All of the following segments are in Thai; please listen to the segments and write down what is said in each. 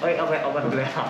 เอ้ยเอาไปเอาไปดูเลยครับ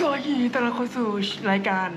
ก็ยินดีต้อนรับเข้าสู่รายการ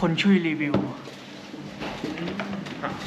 คนช่วยรีวิว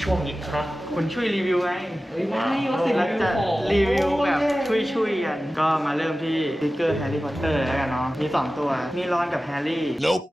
ช่วงนี้ครับ คนช่วยรีวิวไงเฮ้ยไม่เราจะรีวิวแบบช่วยๆกัน ก็มาเริ่มที่สติกเกอร์แฮร์รี่พอตเตอร์แล้วกันเนาะ มี 2 ตัว มีรอนกับแฮร์รี่ Nope.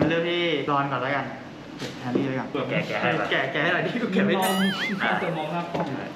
มาเริ่มที่รอนก่อนแล้วกันเก็บแฮร์รี่เลยก่อนแกะแกะให้ปะแกะแกะให้หน่อยที่กูเก็บไม่ได้จะมองหน้ากล้องเลย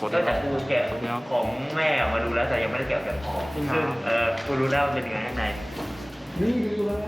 ก็แต่กูแกะของแม่มาดูแล้วแต่ยังไม่ได้แกะแบบพอจริงเหรอซึ่งเออกูรู้แล้วมันเป็นยังไงข้างในนี่ดูแล้ว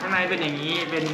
ข้างในเป็นอย่างนี้เป็น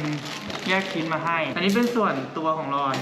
แยกชิ้นมาให้ อันนี้เป็นส่วนตัวของรอน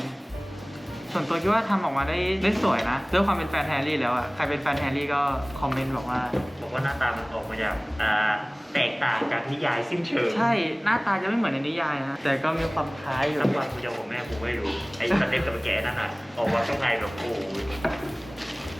ส่วนตัวคิดว่าทำออกมาได้ได้สวยนะด้วยความเป็นแฟนแฮร์รี่แล้วอะใครเป็นแฟนแฮร์รี่ก็คอมเมนต์บอกว่า บอกว่าหน้าตามันออกมาจากอ่าแตกต่างจากนิยายสิ้นเชิงใช่หน้าตาจะไม่เหมือนในนิยายนะแต่ก็มีความคล้ายอยู่ทั้งวันกูจะของแม่กูไม่รู้ไอ้สเต็ปกับแกะนั่นน่ะออกมาข้างในแบบโอ้ย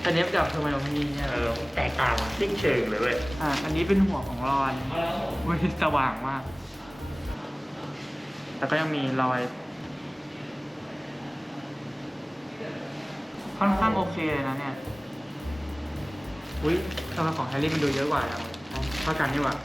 แต่เนี้ยกับเทอร์มินอลมีเนี่ยเออแตกต่างสิ้นเชิงเลยเว้ยอ่าอันนี้เป็นหัวของรอนเว้ยสว่างมาก แต่ก็ยังมีรอย ค่อนข้างโอเคเลยนะเนี่ย อุ้ยทำไมของแฮร์รี่มันดูเยอะกว่าอะเท่ากันนี่หว่า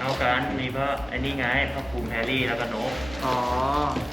เอากันมีก็ไอ้นี่ไงพ่อภูมิแฮร์รี่แล้วก็โนกอ๋อ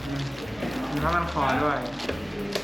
อืมมีผ้ามันคอด้วย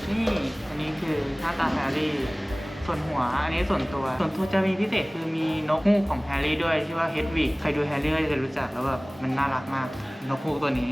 นี่ อันนี้คือหน้าตาแฮร์รี่ ส่วนหัว อันนี้ส่วนตัว ส่วนตัวจะมีพิเศษคือมีนกฮูกของแฮร์รี่ด้วยที่ว่าเฮดวิกใครดูแฮร์รี่ก็จะรู้จักแล้วแบบมันน่ารักมาก นกฮูกตัวนี้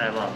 ได้บอก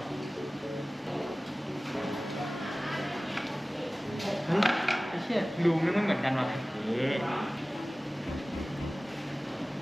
เฮ้ยไอ้เชี่ยรูไม่เหมือนกันว่ะนี่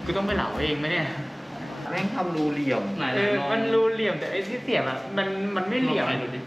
กูต้องไปเหลาเองไหมเนี่ย แม่งทำรูเหลี่ยมไหนเออมันรูเหลี่ยมแต่ไอ้ที่เสียบอะมันมันไม่เหลี่ยมใส่ดูดิ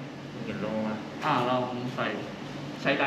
เห็นลงมาอ่าเราใส่ใช้ใด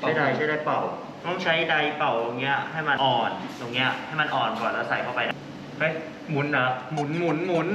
ใช้ใดใช้ใดเป่า ต้องใช้ใดเป่าตรงเงี้ย ให้มันอ่อนตรงเงี้ย ให้มันอ่อนก่อนแล้วใส่เข้าไปเฮ้ยหมุนนะหมุนหมุนหมุน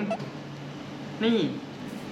นี่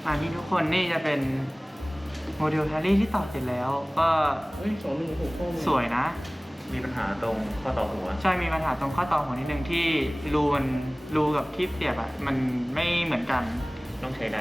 อันนี้ทุกคนนี่จะเป็นโมเดลแฮร์รี่ที่ต่อเสร็จแล้ว ก็เฮ้ยสองหนึ่งหกข้อมูลสวยนะ มีปัญหาตรงข้อต่อหัว ใช่มีปัญหาตรงข้อต่อหัวนิดนึงที่รูมันรูกับที่เสียบอะมันไม่เหมือนกันต้องใช้ใด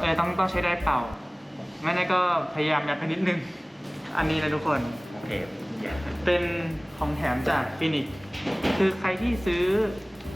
เออต้องต้องใช้ได้เป่า ไม่ได้ก็พยายามยัดไปนิดนึง อันนี้นะทุกคนโอเคอย่าเป็นของแถมจากฟินิกคือใครที่ซื้อ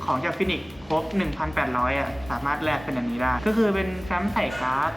ของจากฟินิกครบ 1,800 อะ สามารถแลกเป็นอันนี้ได้ ก็คือเป็นแฟ้มใส่การ์ด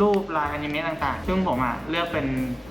รูปลายอนิเมะต่างๆ ซึ่งผมอะ เลือกเป็น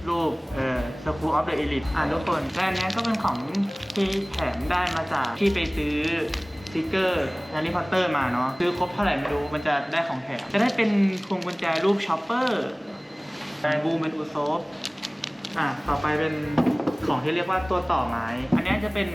รูปเอ่อ School of the Elite อะทุกคนและอันนี้ก็เป็นของที่แถมได้มาจากที่ไปซื้อสติกเกอร์แฮร์รี่พอตเตอร์มาเนาะซื้อครบเท่าไหร่ไม่รู้มันจะได้ของแถมจะได้เป็นพวงกุญแจรูปชอปเปอร์แต่บูมเป็นอุโซฟอะต่อไปเป็นของที่เรียกว่าตัวต่อไม้ อันนี้จะเป็น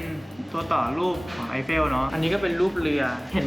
ตัวต่อรูปของไอเฟลเนาะ อันนี้ก็เป็นรูปเรือ เห็น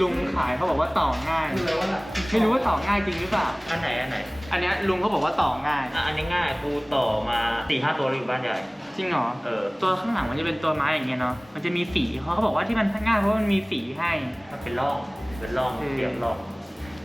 ลุงขายเขาบอกว่าต่อง่าย คืออะไรวะน่ะไม่รู้ว่าต่อง่ายจริงหรือเปล่า อันไหนอันไหนอันเนี้ยลุงเขาบอกว่าต่อง่าย อะอันนี้ง่ายกูต่อมาสี่ห้าตัวเลยอยู่บ้านใหญ่ จริงเหรอ เออตัวข้างหลังมันจะเป็นตัวไม้อย่างเงี้ยเนาะ มันจะมีสีเขาเขาบอกว่าที่มันง่ายเพราะว่ามันมีสีให้ มันเป็นร่องเป็นร่องเออเสียบร่อง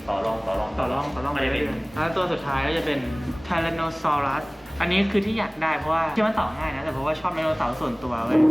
ต่อร่องต่อร่องต่อร่องต่อร่องมันไปจะเรื่เป็นอยๆแล้วตัวสุดท้ายก็จะเป็น Tyrannosaurus อั อันนี้คือที่อยากได้เพราะว่าที่มันต่อง่ายนะ แต่เพราะว่าชอบไดโนเสาร์ส่วนตัวเว้ย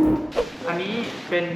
อันนี้เป็น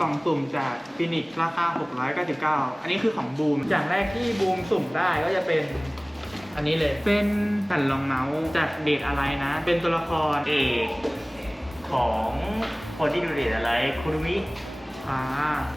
กล่องสุ่มจากฟินิกราคา 699 อันนี้คือของบูม อย่างแรกที่บูมสุ่มได้ก็จะเป็นอันนี้เลย เป็นแผ่นรองเมาส์จากเดทอะไรนะ เป็นตัวละครเอกของคนที่ดูเดทอะไรคุรุมิอ่า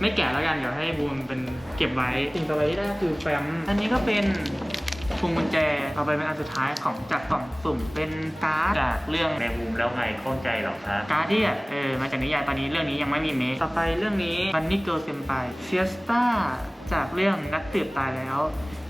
ไม่แกะแล้วกันเดี๋ยวให้บูมเป็นเก็บไว้สิ่งต่อไปที่ได้คือแฟ้มอันนี้ก็เป็น วงกุญแจต่อไปเป็นอันสุดท้ายของจากกล่องสุ่มเป็นการ์ดจากเรื่องแมงมุมแล้วไงเข้าใจหรอกครับการ์ดที่อะเออมาจากนิยายตอนนี้เรื่องนี้ยังไม่มีเมคต่อไปเรื่องนี้บันนี่เกิลเซมไปเซียสตาจากเรื่องนักสืบตายแล้ว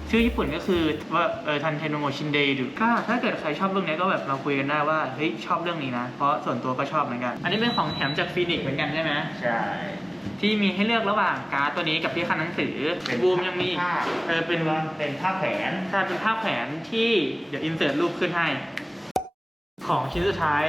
ชื่อญี่ปุ่นก็คือว่าเออทันเทโนโมชินเดย์ดูก็ถ้าเกิดใครชอบเรื่องนี้ก็แบบเราคุยกันได้ว่าเฮ้ยชอบเรื่องนี้นะ เพราะส่วนตัวก็ชอบเหมือนกัน อันนี้เป็นของแถมจากฟินิกเหมือนกันใช่ไหมใช่ ที่มีให้เลือกระหว่างการ์ดตัวนี้กับที่คันหนังสือเป็นบูมยังมีอีกภาพเออเป็นเป็นผ้าแผนใช่เป็นภาพแผนที่เดี๋ยวอินเสิร์ตรูปขึ้นให้ ของชิ้นสุดท้าย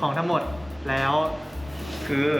ของทั้งหมดแล้วคือ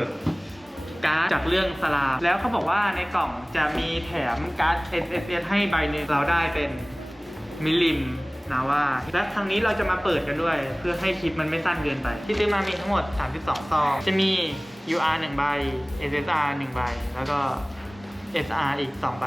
การ์ดจากเรื่องสลาแล้วเขาบอกว่าในกล่องจะมีแถมการ์ด S S S ให้ใบหนึ่งเราได้เป็นมิลลิม นาว่า และครั้งนี้เราจะมาเปิดกันด้วย เพื่อให้คลิปมันไม่สั้นเกินไป ที่ซื้อมามีทั้งหมด 32 ซอง จะมี U R 1 ใบ S S R 1 ใบ แล้วก็ S R อีก 2 ใบ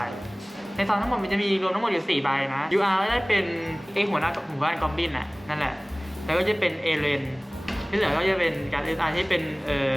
ในซองทั้งหมดมันจะมีรวมทั้งหมดอยู่ 4 ใบนะ UR ก็ได้เป็นเอหัวหน้าหมู่บ้านกอมบินน่ะนั่นแหละ แล้วก็จะเป็นเอเลนที่เหลือก็จะเป็นการ์ด SR ที่เป็นเอ่อ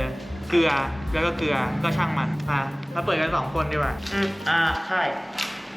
เกลือแล้วก็เกลือก็ช่างมันอะมาเปิดกันสองคนดีกว่าอืมอ่าใช่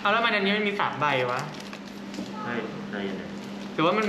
เอาแล้วมันอันนี้มันมีสามใบวะเฮ้ยใจเย็นนะ หรือว่ามัน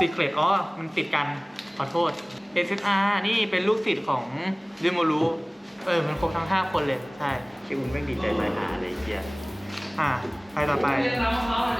ติดเกรดอ๋อ มันติดกัน ขอโทษ SSR นี่เป็นลูกศิษย์ของดิโมรูเออ มันครบทั้ง 5 คนเลย ใช่คิดว่าแม่งดีใจตายหาเลยไอ้เฮียอะไปต่อไป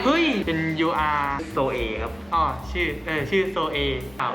เฮ้ย เป็น UR โซเอครับอ๋อ ชื่อ เออ ชื่อโซเอเอ้า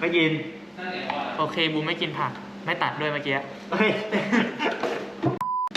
ไม่กินโอเค บูมไม่กินผัก ไม่ตัดด้วยเมื่อกี้ เฮ้ย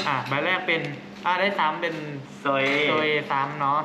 อะใบแรกเป็น อะ ได้ซ้ำเป็นโซเอโซเอซ้ำเนาะ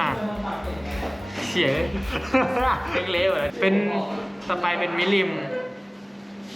อะเสียงเล็กๆเลยเป็นสไปเป็นมิลลิม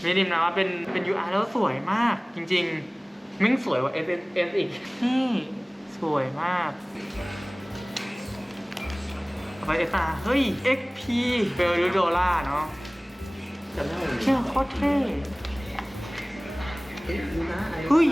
มิลลิมนะว่าเป็นเป็น UR แล้วสวยมากจริงๆมิ่งสวยกว่า S S S อีกนี่สวยมากต่อไป SR เฮ้ย XP เบลดูโดล่าเนาะจำได้ไหมเชื่อโคตรเท่เฮ้ยดูนะไอ้เฮ้ย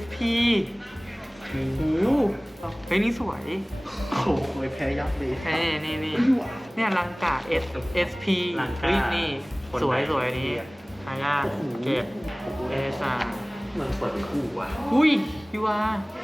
SP โอ้ โหเฮ้ยนี่สวย โอ้โหแพ้ยับเลยเอ้ยนี่นี่เนี่ยลังกา S SP ลังกาเฮ้ยนี่คนสวยไหนสวยนี้หายากเก็บเอซามันเปิดเป็นคู่ว่ะอุ้ยยูวา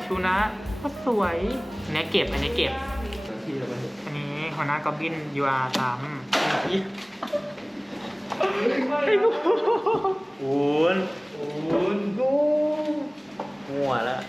ชูนะก็สวยอันนี้เก็บอันนี้เก็บ ที่เราไปเถอะอันนี้หัวหน้ากอบบินยูอาซ้อูนอูนกูมั่วแล้ว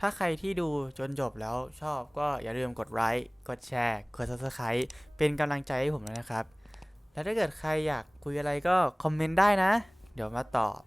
ถ้าใครที่ดูจนจบแล้วชอบก็อย่าลืมกดไลค์ กดแชร์ กด subscribe เป็นกำลังใจให้ผมด้วยนะครับ แล้วถ้าเกิดใครอยากคุยอะไรก็คอมเมนต์ได้นะ เดี๋ยวมาตอบ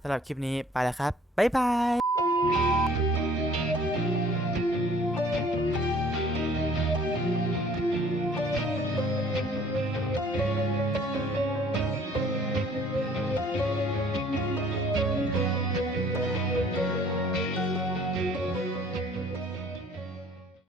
สำหรับคลิปนี้ไปแล้วครับ บ๊ายบาย